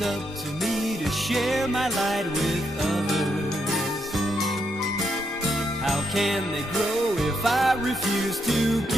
up to me to share my light with others. How can they grow if I refuse to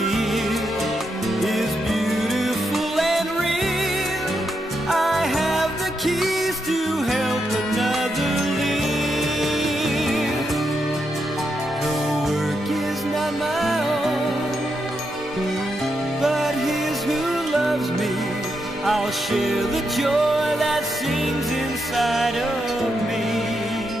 I'll share the joy that sings inside of me.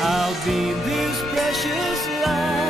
I'll beam this precious light,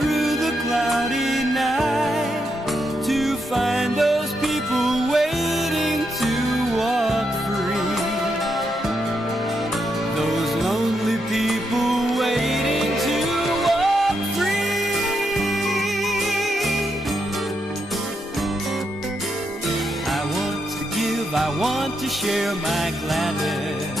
give, I want to share my gladness.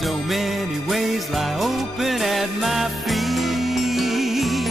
So many ways lie open at my feet.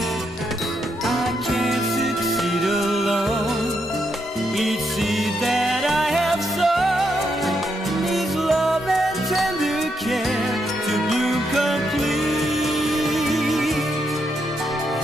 I can't succeed alone. Each seed that I have sown needs love and tender care to bloom complete.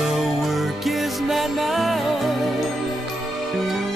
The work is not my own,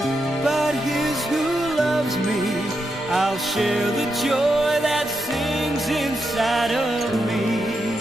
I'll share the joy that sings inside of me.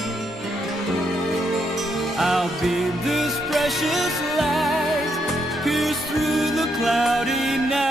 I'll beam this precious light, pierce through the cloudy night.